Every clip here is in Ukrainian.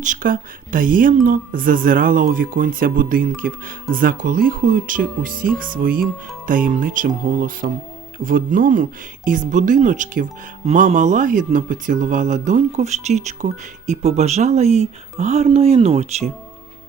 Нічка таємно зазирала у віконця будинків, заколихуючи усіх своїм таємничим голосом. В одному із будиночків мама лагідно поцілувала доньку в щічку і побажала їй гарної ночі.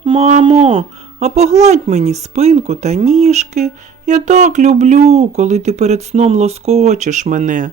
Мамо, а погладь мені спинку та ніжки. Я так люблю, коли ти перед сном лоскочеш мене.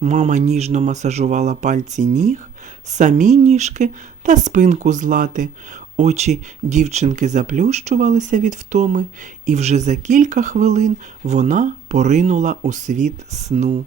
Мама ніжно масажувала пальці ніг, самі ніжки та спинку злати. Очі дівчинки заплющувалися від втоми, і вже за кілька хвилин вона поринула у світ сну.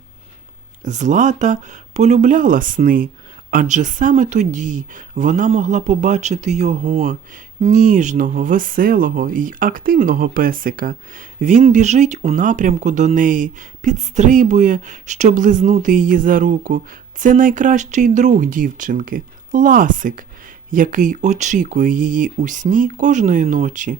Злата полюбляла сни, адже саме тоді вона могла побачити його, ніжного, веселого й активного песика. Він біжить у напрямку до неї, підстрибує, щоб лизнути її за руку. Це найкращий друг дівчинки, ласик, який очікує її у сні кожної ночі.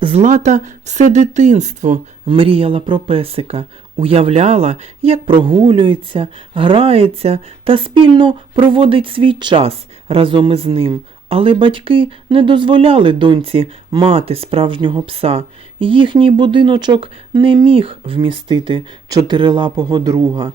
Злата все дитинство мріяла про песика, уявляла, як прогулюється, грається та спільно проводить свій час разом із ним. Але батьки не дозволяли доньці мати справжнього пса. Їхній будиночок не міг вмістити чотирилапого друга.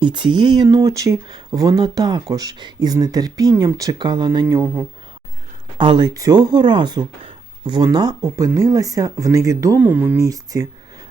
І цієї ночі вона також із нетерпінням чекала на нього. Але цього разу вона опинилася в невідомому місці.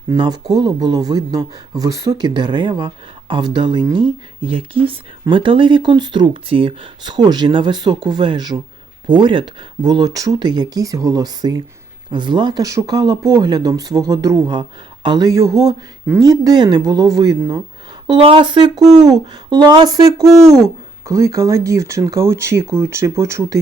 Навколо було видно високі дерева, а вдалині якісь металеві конструкції, схожі на високу вежу. Поряд було чути якісь голоси. Злата шукала поглядом свого друга, але його ніде не було видно. Ласику, ласику. кликала дівчинка, очікуючи почути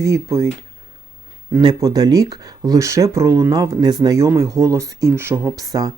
відповідь. Неподалік лише пролунав незнайомий голос іншого пса.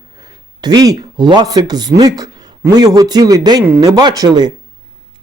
Твій ласик зник. Ми його цілий день не бачили.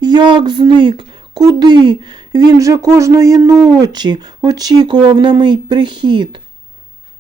Як зник? Куди? Він же кожної ночі очікував на мій прихід.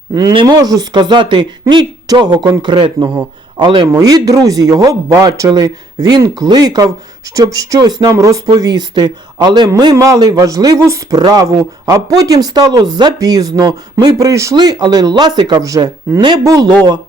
Не можу сказати нічого конкретного, але мої друзі його бачили. Він кликав, щоб щось нам розповісти, але ми мали важливу справу, а потім стало запізно. Ми прийшли, але ласика вже не було.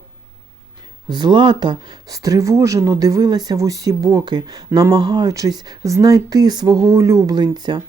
Злата стривожено дивилася в усі боки, намагаючись знайти свого улюбленця.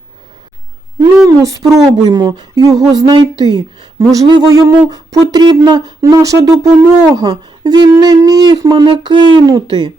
Ну, спробуймо його знайти. Можливо, йому потрібна наша допомога. Він не міг мене кинути.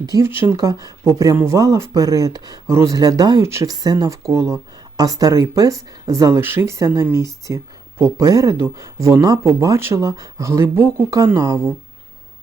Дівчинка попрямувала вперед, розглядаючи все навколо, а старий пес залишився на місці. Попереду вона побачила глибоку канаву.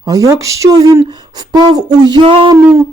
А якщо він впав у яму?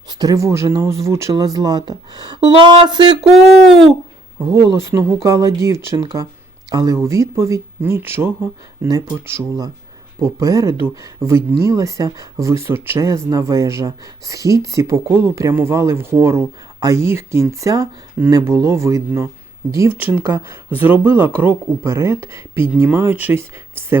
стривожено озвучила Злата. Ласику. Голосно гукала дівчинка, але у відповідь нічого не почула. Попереду виднілася височезна вежа. Східці по колу прямували вгору, а їх кінця не було видно. Дівчинка зробила крок уперед, піднімаючись все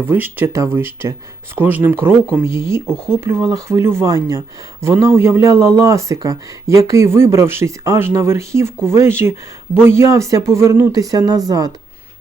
вище та вище. З кожним кроком її охоплювало хвилювання. Вона уявляла ласика, який, вибравшись аж на верхівку вежі, боявся повернутися назад.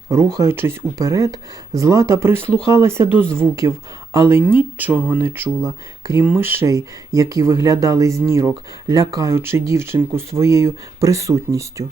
Рухаючись уперед, Злата прислухалася до звуків, але нічого не чула, крім мишей, які виглядали з нірок, лякаючи дівчинку своєю присутністю.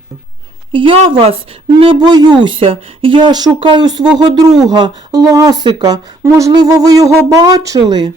Я вас не боюся. Я шукаю свого друга, Ласика. Можливо, ви його бачили?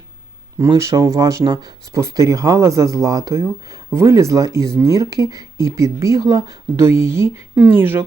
Миша уважно спостерігала за Златою, вилізла із нірки і підбігла до її ніжок.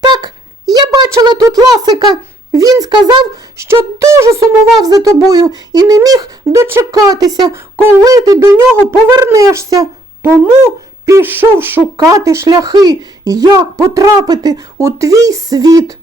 Так, я бачила тут Ласика. Він сказав, що дуже сумував за тобою і не міг дочекатися, коли ти до нього повернешся. Тому пішов шукати шляхи, як потрапити у твій світ.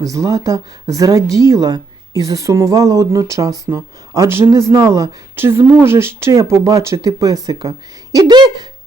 Злата зраділа і засумувала одночасно, адже не знала, чи зможе ще побачити песика. Іди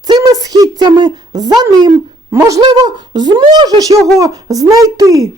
цими східцями за ним. Можливо, зможеш його знайти.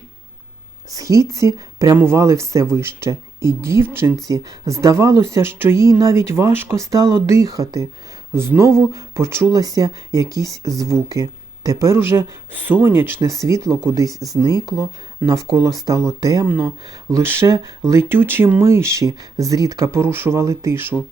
Східці прямували все вище, і дівчинці здавалося, що їй навіть важко стало дихати. Знову почулися якісь звуки. Тепер уже сонячне світло кудись зникло, навколо стало темно, лише летючі миші зрідка порушували тишу.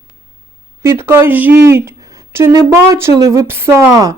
Підкажіть, чи не бачили ви пса?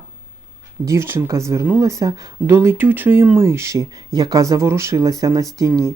Дівчинка звернулася до летючої миші, яка заворушилася на стіні.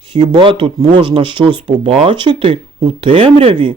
Хіба тут можна щось побачити у темряві?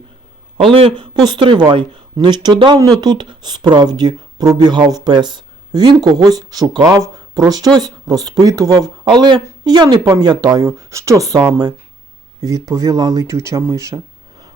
Але постривай, нещодавно тут справді пробігав пес. Він когось шукав, про щось розпитував, але я не пам'ятаю, що саме, відповіла летюча миша.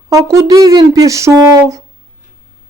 А куди він пішов?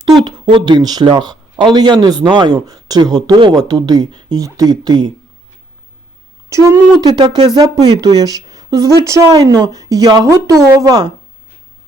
Тут один шлях, але я не знаю, чи готова туди йти ти. Чому ти таке запитуєш? Звичайно, я готова.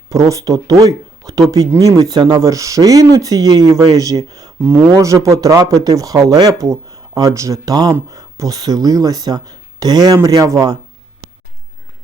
Просто той, хто підніметься на вершину цієї вежі, може потрапити в халепу, адже там поселилася темрява.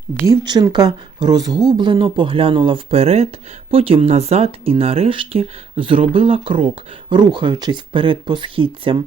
Дівчинка розгублено поглянула вперед, потім назад і нарешті зробила крок, рухаючись вперед по східцям.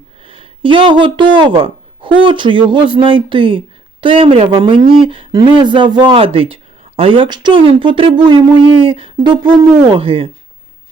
Я готова, хочу його знайти. Темрява мені не завадить. А якщо він потребує моєї допомоги?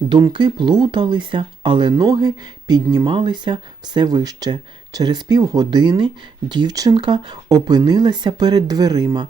Думки плуталися, але ноги піднімалися все вище. Через півгодини дівчинка опинилася перед дверима.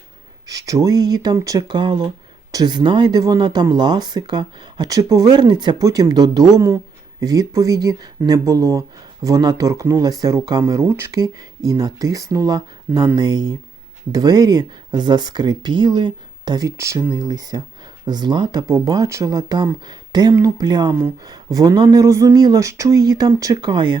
Що її там чекало? Чи знайде вона там ласика, а чи повернеться потім додому? Відповіді не було. Вона торкнулася руками ручки і натиснула на неї. Двері заскрипіли та відчинилися. Злата побачила там темну пляму. Вона не розуміла, що її там чекає,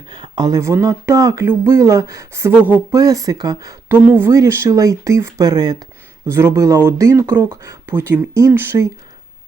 але вона так любила свого песика, тому вирішила йти вперед. Зробила один крок, потім інший,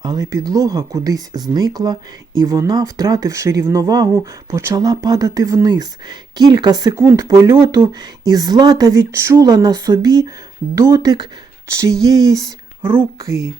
але підлога кудись зникла, і вона, втративши рівновагу, почала падати вниз. Кілька секунд польоту, і Злата відчула на собі дотик чиєїсь руки.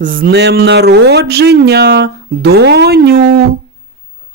З днем народження, доню.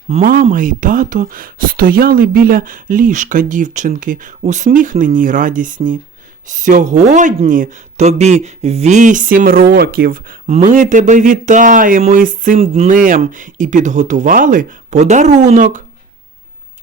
Мама і тато стояли біля ліжка дівчинки, усміхнені й радісні. Сьогодні тобі вісім років. Ми тебе вітаємо із цим днем і підготували подарунок.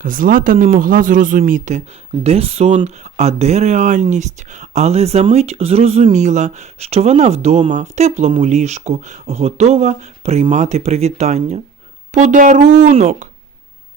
Злата не могла зрозуміти, де сон, а де реальність, але за мить зрозуміла, що вона вдома, в теплому ліжку, готова приймати привітання. Подарунок,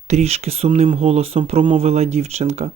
трішки сумним голосом промовила дівчинка.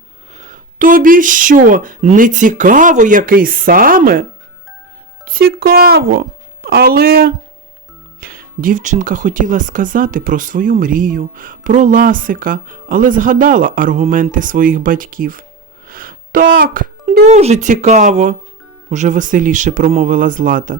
Тобі що, не цікаво, який саме? Цікаво, але. Дівчинка хотіла сказати про свою мрію, про ласика, але згадала аргументи своїх батьків. Так, дуже цікаво, уже веселіше промовила Злата.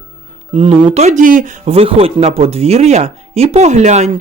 Ну, тоді виходь на подвір'я і поглянь.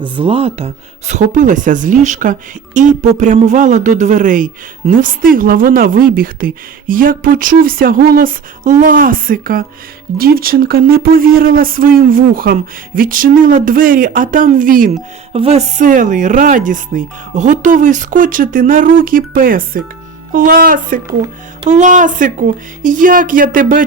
Злата схопилася з ліжка і попрямувала до дверей. Не встигла вона вибігти, як почувся голос Ласика. Дівчинка не повірила своїм вухам, відчинила двері, а там він, веселий, радісний, готовий скочити на руки песик. Ласику, Ласику, як я тебе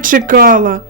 чекала.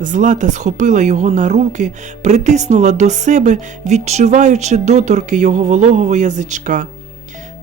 Злата схопила його на руки, притиснула до себе, відчуваючи доторки його вологого язичка.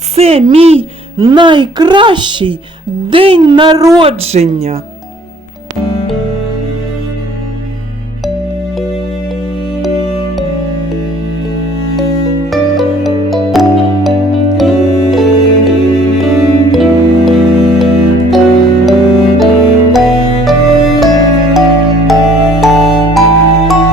Це мій найкращий день народження.